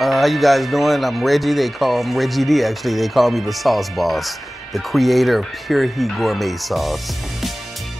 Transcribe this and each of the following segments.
Uh, how you guys doing? I'm Reggie. They call him Reggie D. Actually, they call me the Sauce Boss, the creator of Pure Heat Gourmet Sauce.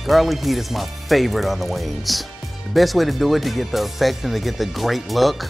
Garlic heat is my favorite on the wings. The best way to do it to get the effect and to get the great look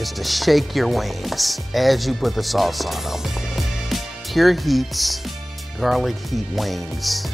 is to shake your wings as you put the sauce on them. Pure Heat's garlic heat wings.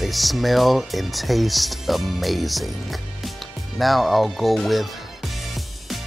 They smell and taste amazing. Now I'll go with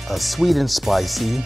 a sweet and spicy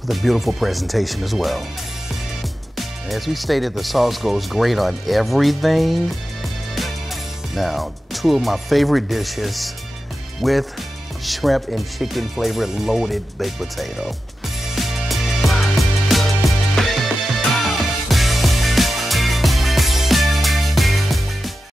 with a beautiful presentation as well. As we stated, the sauce goes great on everything. Now, two of my favorite dishes with shrimp and chicken flavored loaded baked potato.